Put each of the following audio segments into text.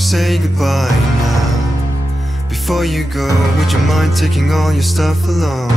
say goodbye now. Before you go, would you mind taking all your stuff along?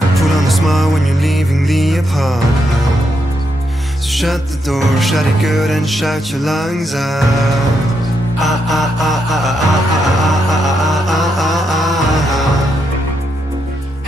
Put on a smile when you're leaving the apartment. So shut the door, shut it good, and shout your lungs out. Ah ah ah ah ah ah ah ah ah ah.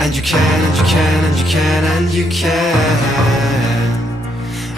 And you can, and you can, and you can, and you can.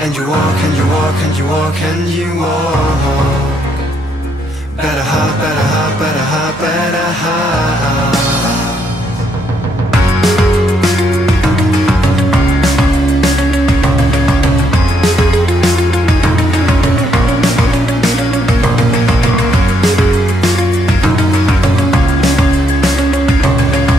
And you walk, and you walk, and you walk, and you walk.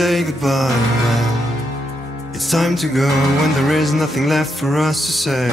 Say goodbye. Well, it's time to go when there is nothing left for us to say.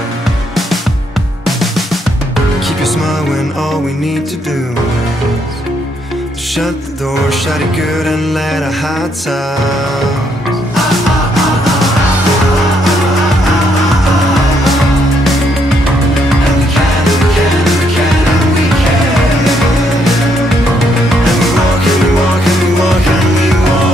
Keep your smile when all we need to do is shut the door, shut it good, and let our hearts out.